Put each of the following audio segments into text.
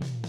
Bye.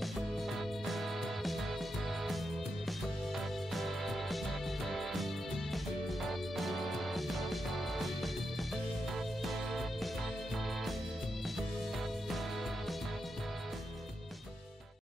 Bye.